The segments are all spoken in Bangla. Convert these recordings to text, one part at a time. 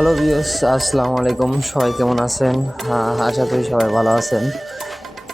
হ্যালো বিয়স আসসালামু আলাইকুম সবাই কেমন আছেন? হ্যাঁ আশা করি সবাই ভালো আছেন।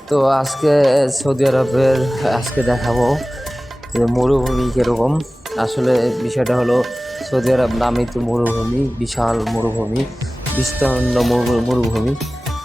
তো আজকে সৌদি আরবের, আজকে দেখাবো যে মরুভূমি কীরকম। আসলে বিষয়টা হলো, সৌদি আরব নামই তো মরুভূমি, বিশাল মরুভূমি বিস্তীর্ণ মরু- মরুভূমি।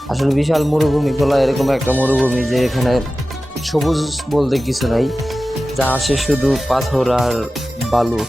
আসলে বিশাল মরুভূমিগুলো এরকম একটা মরুভূমি যে এখানে সবুজ বলতে কিছু নাই। যা আসে শুধু পাথর আর বালু।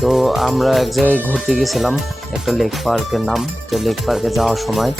তো আমরা এক জায়গায় ঘুরতে গেছিলাম, একটা লেক পার্কের নাম। তো লেক পার্কে যাওয়ার সময়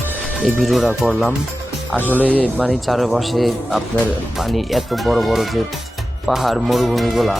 এই ভিডিওটা করলাম। আসলে মানে চারপাশে আপনার মানে এত বড় বড় যে পাহাড় মরুভূমিগুলা,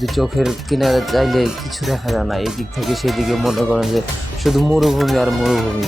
যে চোখের কিনারে চাইলে কিছু দেখা যায় না, এদিক থেকে সেদিকে মনে করেন যে শুধু মরুভূমি আর মরুভূমি।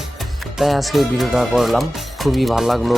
তাই আজকে ভিডিওটা করলাম, খুবই ভালো লাগল।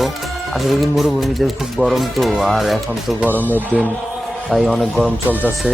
আসলে কি মরুভূমিতে খুব গরম তো, আর এখন তো গরমের দিন তাই অনেক গরম চলতেছে।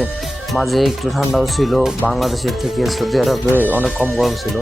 মাঝে একটু ঠান্ডাও ছিল, বাংলাদেশের থেকে সৌদি আরবে অনেক কম গরম ছিল।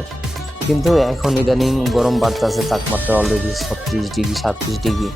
কিন্তু এখন ইদানিং গরম বাড়তেছে, তাপমাত্রা অলরেডি ছত্রিশ ডিগ্রি, সাতত্রিশ ডিগ্রি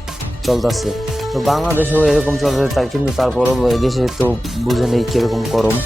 চলতেছে। তো বাংলাদেশেও এরকম চলতেছে, তাই কিন্তু তারপরও এদেশে তো বুঝে নেই কীরকম গরম।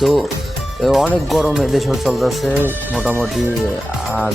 তো অনেক গরম এদেশেও চলতেছে, মোটামুটি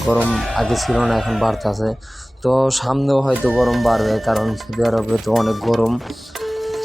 গরম আগে ছিল না, এখন বাড়তেছে। তো সামনেও হয়তো গরম বাড়বে, কারণ সৌদি আরবে তো অনেক গরম।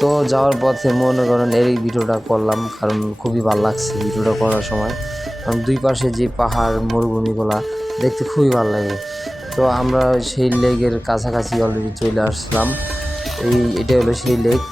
তো যাওয়ার পথে মনে করেন এই ভিডিওটা করলাম, কারণ খুবই ভালো লাগছে ভিডিওটা করার সময়। কারণ দুই পাশে যে পাহাড়, মরুভূমিগুলা দেখতে খুবই ভালো লাগে। তো আমরা সেই লেকের কাছাকাছি অলরেডি চলে আসলাম। এই, এটা হলো সেই লেক।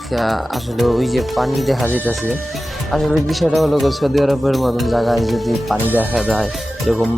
আসলে ওই যে পানি দেখা যেতেছে আসলে বিষয়টা হলো সৌদি আরবের মতন জায়গায় যদি পানি দেখা যায়, এরকম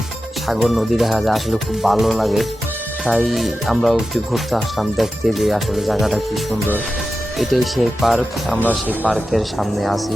সাগর, নদী দেখা যায়, আসলে খুব ভালো লাগে। তাই আমরাও একটু ঘুরতে আসলাম, দেখতে যে আসলে জায়গাটা কি সুন্দর। এটাই সেই পার্ক, আমরা সেই পার্কের সামনে আছি।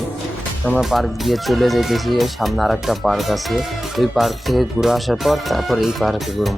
আমরা পার্ক দিয়ে চলে যেতেছি সামনে আর একটা পার্ক আছে। ওই পার্ক থেকে ঘুরে আসার পর তারপর এই পার্কে ঘুরুম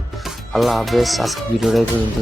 আল্লাহ হাফেজ, আজকে ভিডিওটাই পর্যন্ত